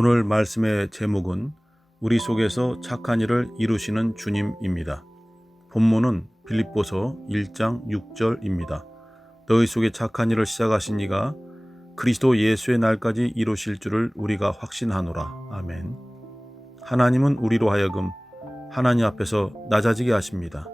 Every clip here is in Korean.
오늘 말씀의 제목은 우리 속에서 착한 일을 이루시는 주님입니다. 본문은 빌립보서 1장 6절입니다. 너희 속에 착한 일을 시작하신 이가 그리스도 예수의 날까지 이루실 줄을 우리가 확신하노라. 아멘. 하나님은 우리로 하여금 하나님 앞에서 낮아지게 하십니다.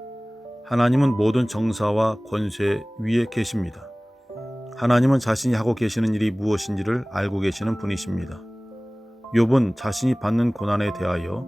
하나님은 모든 정사와 권세 위에 계십니다. 하나님은 자신이 하고 계시는 일이 무엇인지를 알고 계시는 분이십니다. 욥은 자신이 받는 고난에 대하여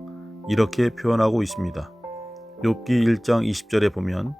이렇게 표현하고 있습니다. 욥기 1장 20절에 보면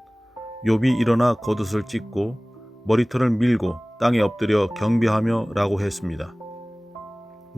욥이 일어나 겉옷을 찢고 머리털을 밀고 땅에 엎드려 경배하며라고 했습니다.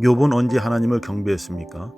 욥은 언제 하나님을 경배했습니까?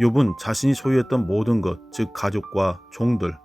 욥은 자신이 소유했던 모든 것, 즉 가족과 종들,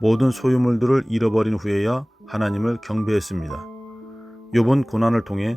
모든 소유물들을 잃어버린 후에야 하나님을 경배했습니다. 욥은 고난을 통해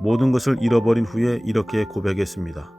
모든 것을 잃어버린 후에 이렇게 고백했습니다.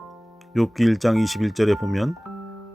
욥기 1장 21절에 보면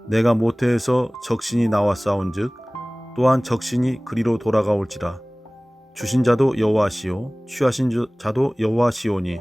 내가 모태에서 적신이 나와 싸운즉 또한 적신이 그리로 돌아가올지라 주신 자도 여호와시요 취하신 자도 여호와시오니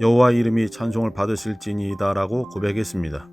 여호와 이름이 찬송을 받으실지니이다라고 고백했습니다.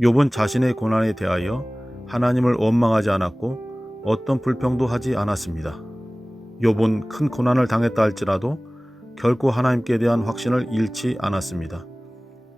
욥은 자신의 고난에 대하여 하나님을 원망하지 않았고 어떤 불평도 하지 않았습니다. 욥은 큰 고난을 당했다 할지라도 결코 하나님께 대한 확신을 잃지 않았습니다.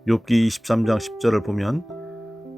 욥기 23장 10절을 보면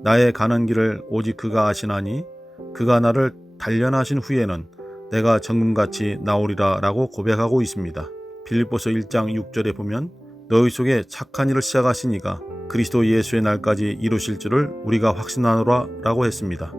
나의 가는 길을 오직 그가 아시나니 그가 나를 단련하신 후에는 내가 정금같이 나오리라라고 고백하고 있습니다. 빌립보서 1장 6절에 보면 너희 속에 착한 일을 시작하시니가 그리스도 예수의 날까지 이루실 줄을 우리가 확신하노라라고 했습니다.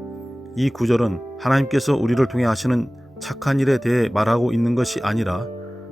이 구절은 하나님께서 우리를 통해 하시는 착한 일에 대해 말하고 있는 것이 아니라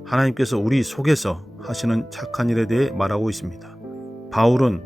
하나님께서 우리 속에서 하시는 착한 일에 대해 말하고 있습니다. 바울은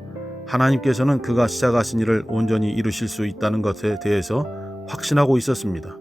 하나님께서는 그가 시작하신 일을 온전히 이루실 수 있다는 것에 대해서 확신하고 있었습니다.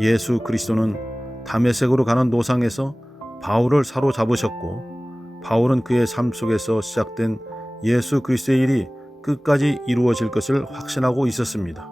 예수 그리스도는 담에색으로 가는 노상에서 바울을 사로잡으셨고 바울은 그의 삶 속에서 시작된 예수 그리스도의 일이 끝까지 이루어질 것을 확신하고 있었습니다.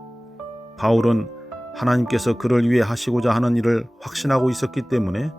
바울은 하나님께서 그를 위해 하시고자 하는 일을 확신하고 있었기 때문에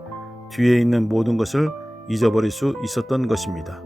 뒤에 있는 모든 것을 잊어버릴 수 있었던 것입니다.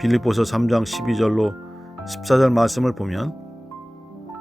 빌립보서 3장 12절로 14절 말씀을 보면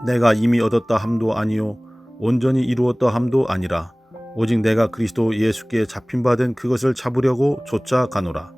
내가 이미 얻었다 함도 아니요 온전히 이루었다 함도 아니라 오직 내가 그리스도 예수께 잡힌 바 된 그것을 잡으려고 쫓아가노라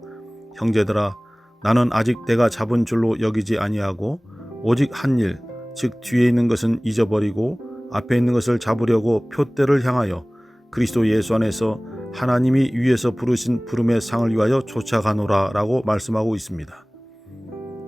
형제들아 나는 아직 내가 잡은 줄로 여기지 아니하고 오직 한 일 즉 뒤에 있는 것은 잊어버리고 앞에 있는 것을 잡으려고 표대를 향하여 그리스도 예수 안에서 하나님이 위에서 부르신 부름의 상을 위하여 쫓아가노라 라고 말씀하고 있습니다.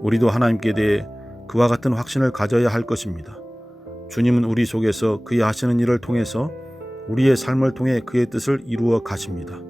우리도 하나님께 대해 그와 같은 확신을 가져야 할 것입니다. 주님은 우리 속에서 그의 하시는 일을 통해서 우리의 삶을 통해 그의 뜻을 이루어 가십니다.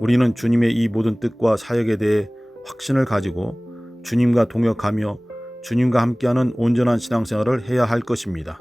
우리는 주님의 이 모든 뜻과 사역에 대해 확신을 가지고 주님과 동역하며 주님과 함께하는 온전한 신앙생활을 해야 할 것입니다.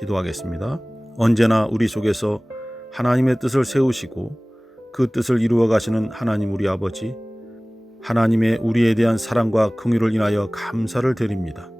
기도하겠습니다. 언제나 우리 속에서 하나님의 뜻을 세우시고 그 뜻을 이루어 가시는 하나님 우리 아버지, 하나님의 우리에 대한 사랑과 긍휼을 인하여 감사를 드립니다.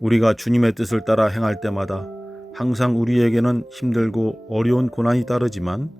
우리가 주님의 뜻을 따라 행할 때마다 항상 우리에게는 힘들고 어려운 고난이 따르지만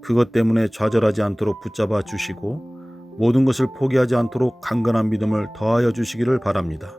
그것 때문에 좌절하지 않도록 붙잡아 주시고 모든 것을 포기하지 않도록 강건한 믿음을 더하여 주시기를 바랍니다.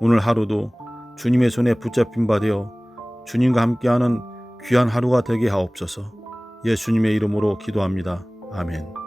오늘 하루도 주님의 손에 붙잡힌 바 되어 주님과 함께하는 귀한 하루가 되게 하옵소서. 예수님의 이름으로 기도합니다. 아멘.